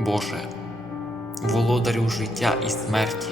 Боже, володарю життя і смерті,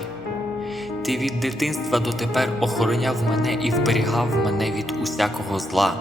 Ти від дитинства дотепер охороняв мене і вберігав мене від усякого зла.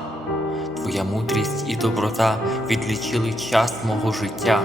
Твоя мудрість і доброта відлічили час мого життя.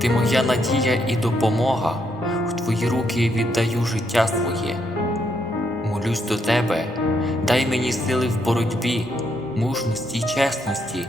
Ти моя надія і допомога, в Твої руки віддаю життя своє. Молюсь до Тебе, дай мені сили в боротьбі, мужності й чесності,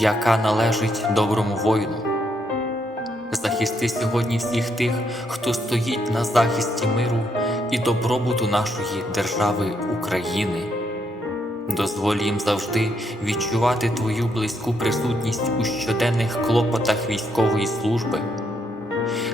яка належить доброму воїну. Захисти сьогодні всіх тих, хто стоїть на захисті миру і добробуту нашої держави України. Дозволь їм завжди відчувати Твою близьку присутність у щоденних клопотах військової служби.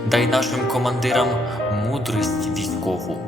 Дай нашим командирам мудрість військову,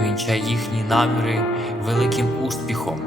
вінчай їхні наміри великим успіхом.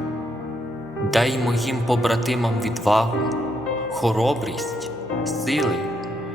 Дай моїм побратимам відвагу, хоробрість, сили,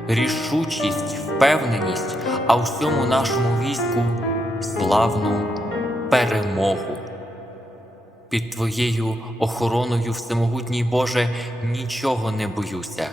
рішучість, впевненість, а всьому нашому війську славну перемогу. Під Твоєю охороною, всемогутній Боже, нічого не боюся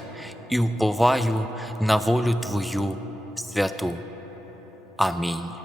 і уповаю на волю Твою святу. Амінь.